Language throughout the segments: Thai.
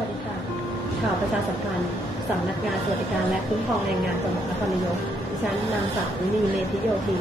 วัสดีค่ะ ข่าวประชาสัมพันธ์สำนักงานสวัสดิการและคุ้มครองแรงงานจังหวัดนครนายกดิฉันนางสาวนีเมธิโยธิน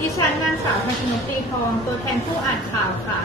ดิฉันนางสาวพันชนกตีทอง ตัวแทนผู้อ่านข่าวค่ะ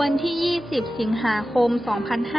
วันที่ 20 สิงหาคม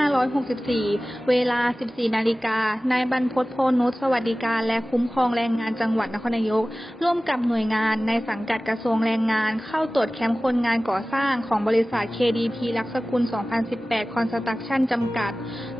2564 เวลา 14 นาฬิกา นายบรรพตโพนุสวัสดิการและคุ้มครองแรงงานจังหวัดนครนายก ร่วมกับหน่วยงานในสังกัดกระทรวงแรงงาน เข้าตรวจแคมป์คนงานก่อสร้างของบริษัท KDP ลักษกุล 2018คอนสตรักชั่นจำกัด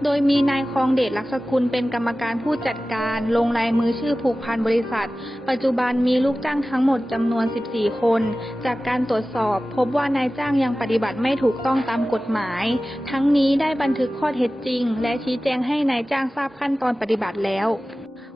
โดยมีนายคองเดชลักษกุลเป็นกรรมการผู้จัดการ ลงลายมือชื่อผูกพันบริษัท ปัจจุบันมีลูกจ้างทั้งหมดจำนวน 14 คน จากการตรวจสอบ พบว่านายจ้างยังปฏิบัติไม่ถูกต้องตามกฎหมาย ทั้งนี้ได้บันทึกข้อเท็จจริง และชี้แจงให้นายจ้างทราบขั้นตอนปฏิบัติแล้ว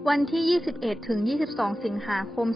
วันที่ 21 ถึง 22 สิงหาคม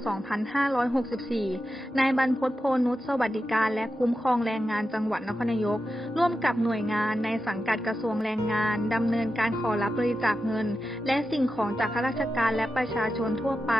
2564 นายบรรพตโพนุชสวัสดิการและคุ้มครองแรงงานจังหวัดนครนายก ร่วมกับหน่วยงานในสังกัดกระทรวงแรงงาน ดำเนินการขอรับบริจาคเงิน และสิ่งของจากข้าราชการและประชาชนทั่วไป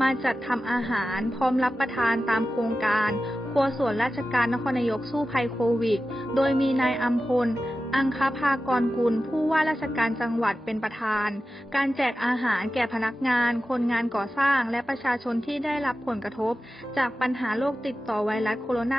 มาจัดทำอาหาร พร้อมรับประทานตามโครงการครัวส่วนราชการนครนายกสู้ภัยโควิด โดยมีนายอัมพล อังคภากรกุล ผู้ว่าราชการจังหวัดเป็นประธาน การแจกอาหารแก่พนักงาน คนงานก่อสร้าง และประชาชนที่ได้รับผลกระทบ จากปัญหาโรคติดต่อไวรัสโคโรน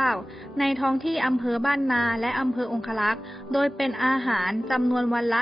า 2019 ในท้องที่อำเภอบ้านนาและอำเภอองคลักษ์โดยเป็นอาหารจำนวนวันละ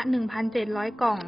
1,700 กล่อง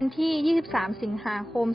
วันที่ 23 สิงหาคม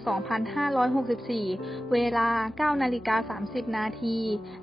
2564 เวลา 9 นาฬิกา 30 นาที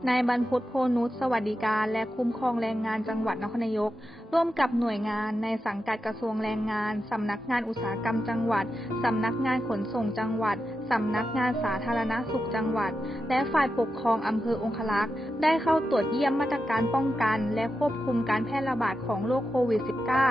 นายบรรพตโพนุชสวัสดิการและคุ้มครองแรงงานจังหวัดนครนายก ร่วมกับหน่วยงานในสังกัดกระทรวงแรงงาน สำนักงานอุตสาหกรรมจังหวัด สำนักงานขนส่งจังหวัด สำนักงานสาธารณสุขจังหวัด และฝ่ายปกครองอำเภอองคลักษ์ได้เข้าตรวจเยี่ยมมาตรการป้องกัน และควบคุมการแพร่ระบาดของโรคโควิด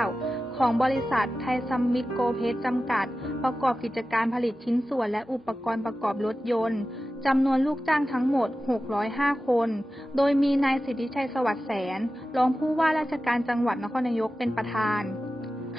-19 ของบริษัทไทยซัมมิตโกเพสจำกัด ประกอบกิจการผลิตชิ้นส่วนและอุปกรณ์ประกอบรถยนต์จำนวนลูกจ้างทั้งหมด 605 คน โดยมีนายสิทธิชัยสวัสดิ์แสน รองผู้ว่าราชการจังหวัดนครนายกเป็นประธาน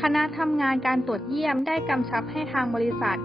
คณะทำงานการตรวจเยี่ยมได้กำชับให้ทางบริษัท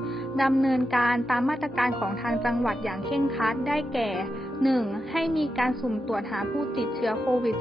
ดำเนินการตามมาตรการของทางจังหวัดอย่างเคร่งครัดได้แก่ 1. ให้มีการสุ่มตรวจหาผู้ติดเชื้อโควิด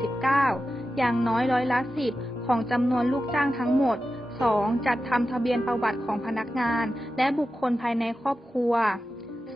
-19 อย่างน้อยร้อยละ 10 ของจำนวนลูกจ้างทั้งหมด 2. จัดทำทะเบียนประวัติของพนักงาน และบุคคลภายในครอบครัว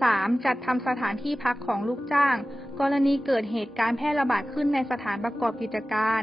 3. จัดทำสถานที่พักของลูกจ้าง กรณีเกิดเหตุการณ์แพร่ระบาดขึ้นในสถานประกอบกิจการ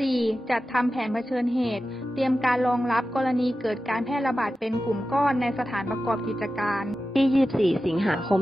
4. จัดทำแผนเผชิญเหตุ เตรียมการรองรับกรณีเกิดการแพร่ระบาดเป็นกลุ่มก้อนในสถานประกอบกิจการ ที่ 24 สิงหาคม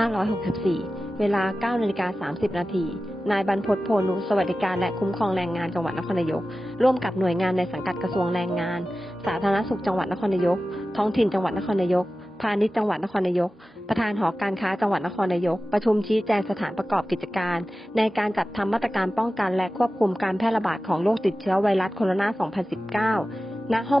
2564 เวลา 9นาฬิกา30 นาที นายบรรพตโพนุสวัสดิการและคุ้มครองแรงงานจังหวัดนครนายก ร่วมกับหน่วยงานในสังกัดกระทรวงแรงงาน สาธารณสุขจังหวัดนครนายก ท้องถิ่นจังหวัดนครนายก พาณิชย์จังหวัดนครนายก ประธานหอการค้าจังหวัดนครนายก ประชุมชี้แจงสถานประกอบกิจการ ในการจัดทำมาตรการป้องกันและควบคุมการแพร่ระบาดของโรคติดเชื้อไวรัสโคโรนา 2019 ณ ห้อง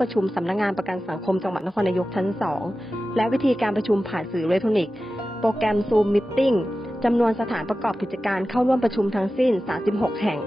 ประชุมสำนักงานประกันสังคมจังหวัดนครนายกชั้น 2 และวิธีการประชุมผ่านสื่ออิเล็กทรอนิกส์ โปรแกรม Zoom Meeting จำนวนสถานประกอบกิจการเข้าร่วมประชุมทั้งสิ้น 36 แห่ง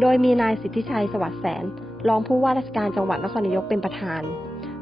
โดยมีนายสิทธิชัยสวัสดิ์แสน รองผู้ว่าราชการจังหวัดนครนายกเป็นประธาน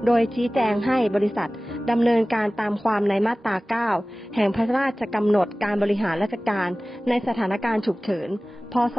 โดยชี้แจงให้บริษัทดำเนินการตามความในมาตรา 9 แห่งพระราชกำหนดการบริหารราชการในสถานการณ์ฉุกเฉิน พศ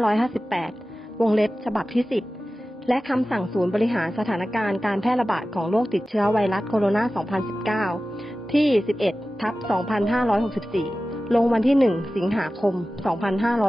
2558 วงเล็บฉบับที่ 10 และคำสั่งศูนย์บริหารสถานการณ์การแพร่ระบาดของโรคติดเชื้อไวรัสโคโรนา 2019 ที่ 11 ทับ 2564 ลงวันที่ 1 สิงหาคม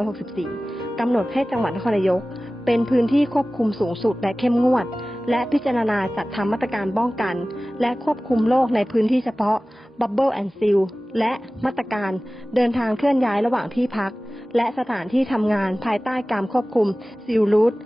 2564 กำหนดให้จังหวัดนครนายก เป็นพื้นที่ควบคุมสูงสุดและเข้มงวด และพิจารณาจัดทำมาตรการป้องกัน และควบคุมโรคในพื้นที่เฉพาะ Bubble and Seal และมาตรการเดินทางเคลื่อนย้ายระหว่างที่พัก และสถานที่ทำงานภายใต้การควบคุม Seal Route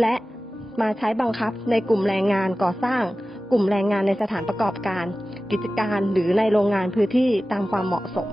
และมาใช้บังคับในกลุ่มแรงงานก่อสร้าง กลุ่มแรงงานในสถานประกอบการ กิจการหรือในโรงงานพื้นที่ตามความเหมาะสม